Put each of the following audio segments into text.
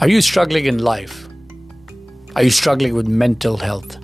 Are you struggling in life? Are you struggling with mental health?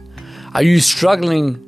Are you struggling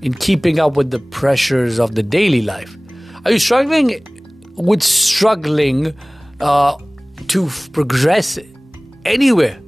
in keeping up with the pressures of the daily life? Are you struggling with struggling uh, to f- progress anywhere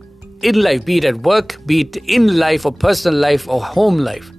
in life, be it at work, be it in life or personal life or home life?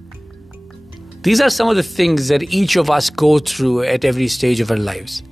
These are some of the things that each of us go through at every stage of our lives.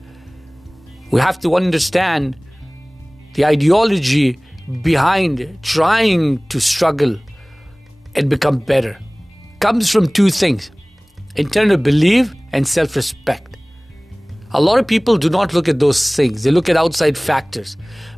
We have to understand the ideology behind trying to struggle and become better comes from two things internal belief and self respect. A lot of people do not look at those things, they look at outside factors.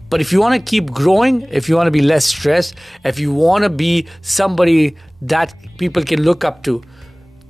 But if you want to keep growing, if you want to be less stressed, if you want to be somebody that people can look up to,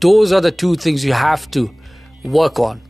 those are the two things you have to work on.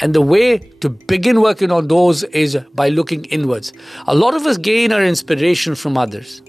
And the way to begin working on those is by looking inwards. A lot of us gain our inspiration from others.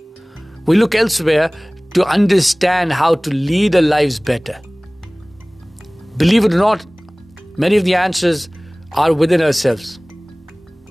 We look elsewhere to understand how to lead our lives better. Believe it or not, many of the answers are within ourselves.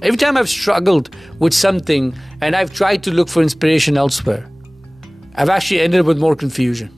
Every time I've struggled with something and I've tried to look for inspiration elsewhere, I've actually ended up with more confusion.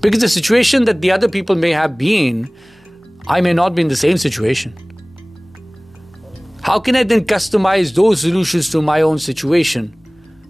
Because the situation that the other people may have been, I may not be in the same situation. How can I then customize those solutions to my own situation?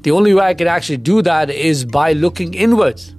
The only way I can actually do that is by looking inwards,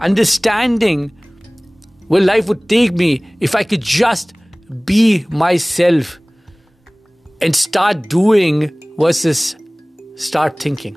understanding where life would take me if I could just be myself and start doing versus start thinking.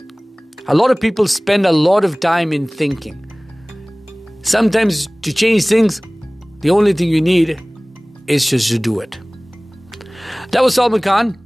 A lot of people spend a lot of time in thinking. Sometimes to change things, the only thing you need is just to do it. That was Salman Khan,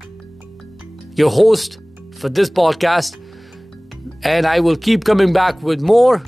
your host for this podcast and I will keep coming back with more.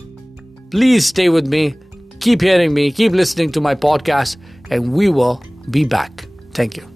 Please stay with me, keep hearing me, keep listening to my podcast, and we will be back. Thank you.